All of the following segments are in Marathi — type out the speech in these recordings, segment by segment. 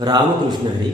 रामकृष्ण हरी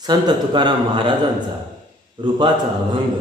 संत तुकाराम महाराजांचा रूपाचा अभंग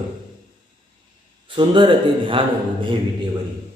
सुंदर ते ध्यान उभे विटेवरी.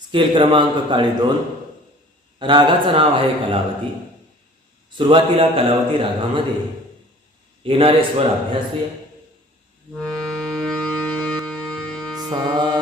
स्केल क्रमांक काळी दोन रागाचं नाव आहे कलावती. सुरुवातीला कलावती रागामध्ये येणारे स्वर अभ्यासूया. सा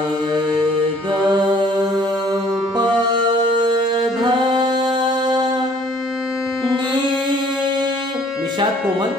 कोमल?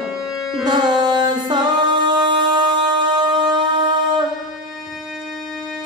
सा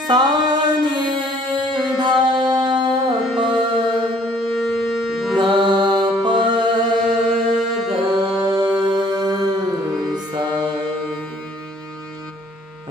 सा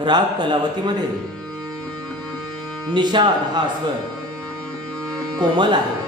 राग कलावतीमध्ये निषाद हा स्वर कोमल आहे.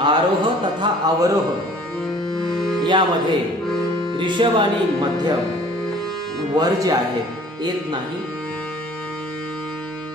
आरोह तथा अवरोह यामध्ये ऋषभ आणि मध्यम वर जे आहेत येत नाही.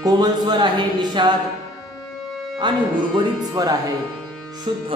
कोमल स्वर आहे निषाद आणि उर्वरित स्वर आहे शुद्ध.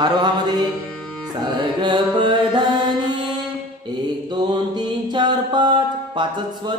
आरोहामध्ये सर्गपदानी एक दोन तीन चार पाच पाचच स्वर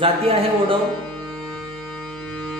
जाती आहे ओढव.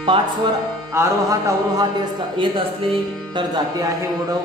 पाच स्वर आरोहात अवरोहात येत असले तर जाती आहे ओढव.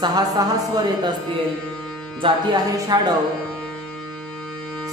सहा सहा स्वर येत असतील. जाती आहे शाडव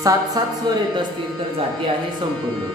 सात सात स्वर येत असतील तर जाती आहे संपूर्ण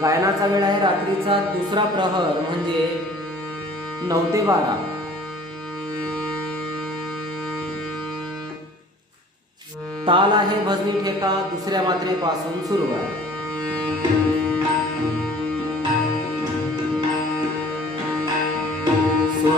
गायनाचा वेळ आहे रात्रीचा. दुसरा प्रहर म्हणजे नऊ ते बारा. ताल आहे भजनी ठेका. दुसऱ्या मात्रेपासून सुरू आहे.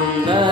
सुंदर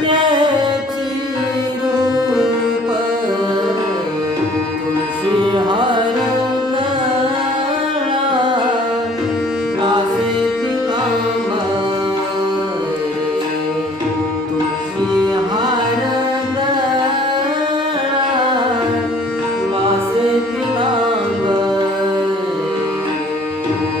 you.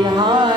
Yeah.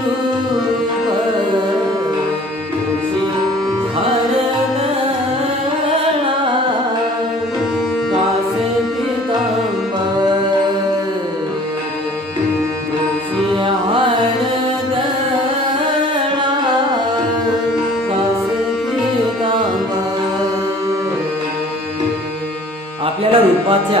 आपल्याला रूपाच्या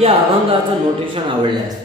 या अभंगाचं नोटेशन आवडल्यास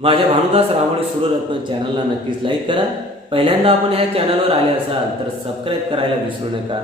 माझ्या भानुदास रामोळी सुररत्न चॅनलला नक्कीच लाईक करा. पहिल्यांदा आपण ह्या चॅनलवर आले असाल तर सबस्क्राईब करायला विसरू नका.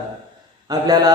आपल्याला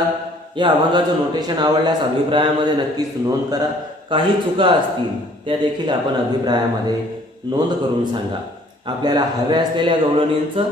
या अभंगाचं नोटेशन आवडल्यास अभिप्रायामध्ये नक्कीच नोंद करा. काही चुका असतील त्या देखील आपण अभिप्रायामध्ये नोंद करून सांगा. आपल्याला हव्या असलेल्या गवळणींचं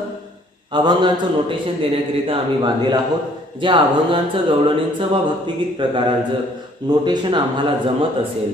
अभंगांचं नोटेशन देण्याकरिता आम्ही बांधील आहोत. ज्या अभंगांचं गवळणींचं व भक्तिगीत प्रकारांचं नोटेशन आम्हाला जमत असेल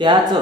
त्याच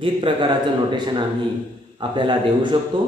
गीत प्रकाराचं नोटेशन आम्ही आपल्याला देऊ शकतो.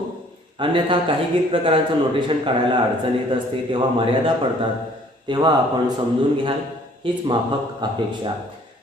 अन्यथा काही गीत प्रकारांचं नोटेशन काढायला अडचण येत असते तेव्हा मर्यादा पडतात तेव्हा आपण समजून घ्याल हीच माफक अपेक्षा.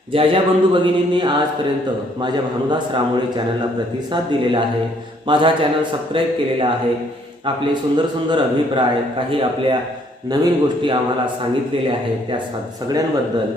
ज्या ज्या बंधू भगिनींनी आजपर्यंत माझ्या भानुदास रामोळे चॅनलला प्रतिसाद दिलेला आहे माझा चॅनल सबस्क्राईब केलेला आहे आपले सुंदर सुंदर अभिप्राय काही आपल्या नवीन गोष्टी आम्हाला सांगितलेल्या आहेत त्या स सगळ्यांबद्दल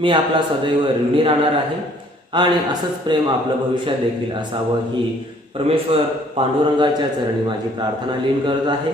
मी आपला सदैव ऋणी राहणार आहे. आणि असंच प्रेम आपलं भविष्यात देखील असावं ही परमेश्वर पांडुरंगाच्या चरणी माझी प्रार्थना लीन करत आहे.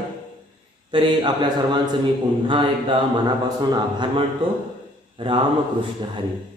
तरी आपल्या सर्वांचं मी पुन्हा एकदा मनापासून आभार मानतो. रामकृष्ण हरी.